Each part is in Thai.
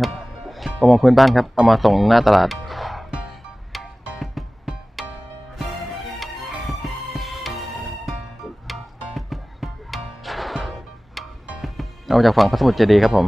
ครับประมงพื้นบ้านครับ เอามาส่งหน้าตลาด เอาจากฝั่งพระสมุทรเจดีย์ครับผม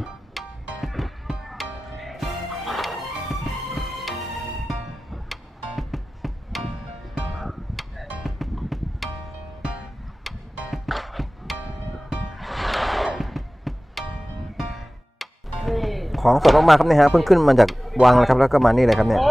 ของสดมากๆครับเนี่ยฮะเพิ่งขึ้นมาจากวังนะครับแล้วก็มานี่เลยครับเนี่ย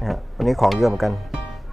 นะฮะวันนี้ของเยอะเหมือนกัน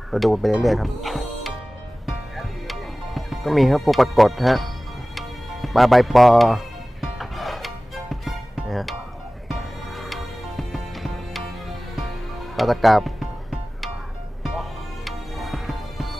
เราดูไปเรื่อยๆครับ ก็มีครับพวกปรากฏฮะปลาใบปอนะฮะปลาตะกราบ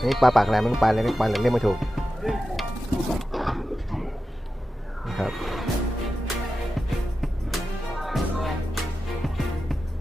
นี่ปลาปากแหลมไม่รู้ปลาอะไรเรียกปลาอะไรเรียกไม่ถูกนะครับ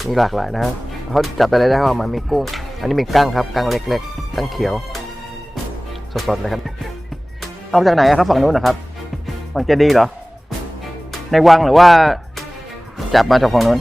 มีหลากหลายนะฮะเขาจับอะไรได้เขาเอามามีกุ้ง อันนี้เป็นกั้งครับกั้งเล็กๆกั้งเขียว สดๆเลยครับเอาจากไหนครับฝั่งนู้นนะครับฝั่งเจดีย์เหรอ ในวังหรือว่า จับมาจากฝั่งนู้น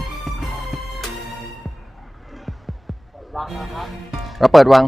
เราเปิดวัง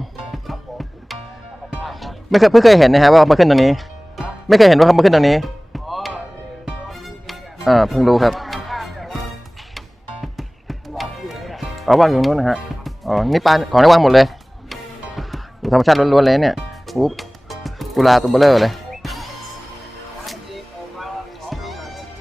ไม่เคยเพิ่งเคยเห็นนะฮะว่าเอามาขึ้นตรงนี้ ไม่เคยเห็นว่าเขามาขึ้นตรงนี้อ่าเพิ่งรู้ครับ อ๋อวางอยู่ตรงนู้นนะฮะอ๋อนี่ปลาของในวางหมดเลยอยู่ธรรมชาติล้วนๆเลยเนี่ยอุ๊บกุลาตัวเบลเลอร์เลย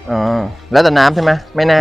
อ๋อแล้วแต่น้ำใช่ไหมไม่แน่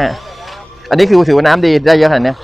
อันนี้คือถือว่าน้ำดีได้เยอะขนาดเนี้ย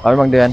เอาเป็นบางเดือน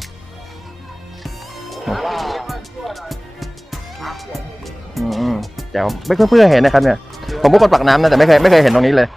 อืมอืมแจ๋วไม่เพิ่งเพิ่งเห็นนะครับเนี่ย ผมก็คนปักน้ำนะแต่ไม่เคยไม่เคยเห็นตรงนี้เลย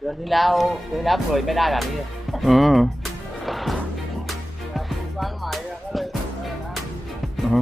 เดือนที่แล้วเดือนที่แล้วเผยไม่ได้แบบนี้อืม อฮึ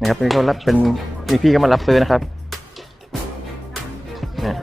นะครับนี่เขารับเป็นมีพี่ก็มารับซื้อนะครับเนี่ย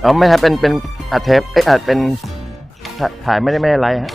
เอไม่ครับเป็นเป็นอัดเทปเอ๊ะอัดเป็นถ่ายถ่ายไม่ได้ไม่ได้ไลฟ์ฮะ